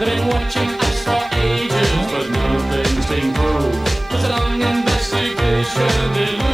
They've been watching us for ages, but nothing's been proved. It's a investigation.